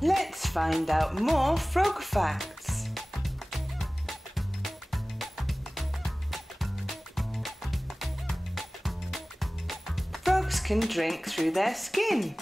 Let's find out more frog facts. Frogs can drink through their skin.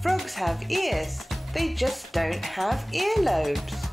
Frogs have ears, they just don't have earlobes.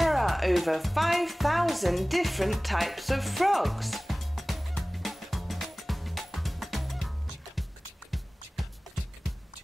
There are over 5,000 different types of frogs.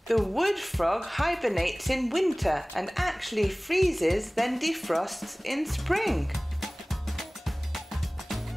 The wood frog hibernates in winter and actually freezes then defrosts in spring.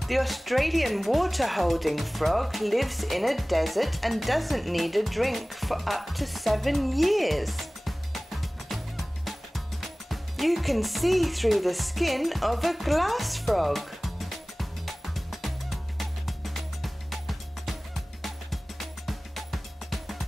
The Australian water-holding frog lives in a desert and doesn't need a drink for up to seven years. You can see through the skin of a glass frog.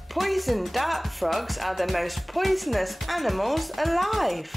Poison dart frogs are the most poisonous animals alive.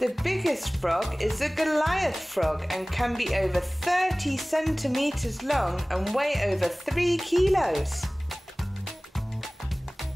The biggest frog is the Goliath frog and can be over 30 centimetres long and weigh over 3 kilos.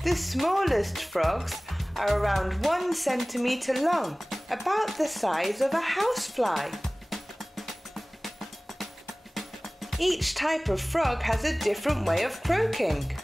The smallest frogs are around 1 centimetre long, about the size of a housefly. Each type of frog has a different way of croaking.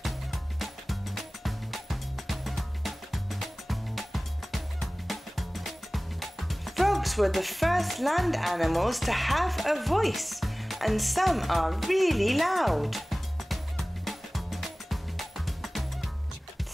Frogs were the first land animals to have a voice and some are really loud.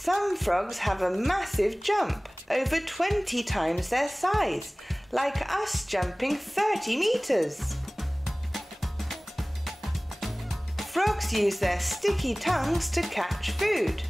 Some frogs have a massive jump, over 20 times their size, like us jumping 30 metres. Frogs use their sticky tongues to catch food.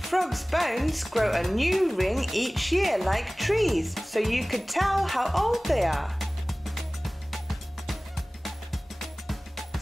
Frogs' bones grow a new ring each year like trees, so you could tell how old they are.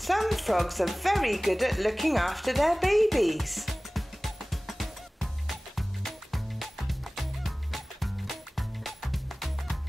Some frogs are very good at looking after their babies.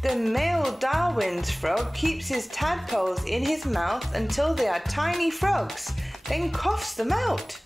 The male Darwin's frog keeps his tadpoles in his mouth until they are tiny frogs, then coughs them out.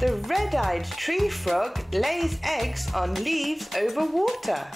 The red-eyed tree frog lays eggs on leaves over water.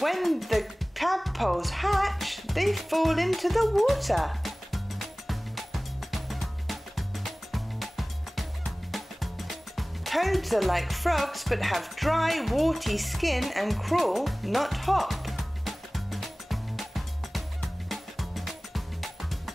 When the tadpoles hatch, they fall into the water. Toads are like frogs but have dry, warty skin and crawl, not hop.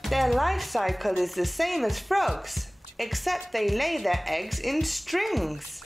Their life cycle is the same as frogs, except they lay their eggs in strings.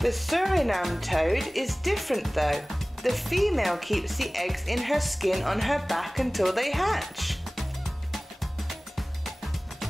The Suriname toad is different though. The female keeps the eggs in her skin on her back until they hatch.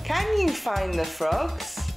Can you find the frogs?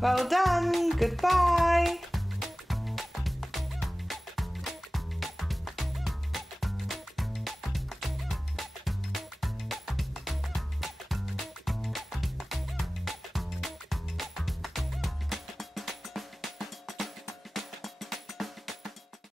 Well done, goodbye.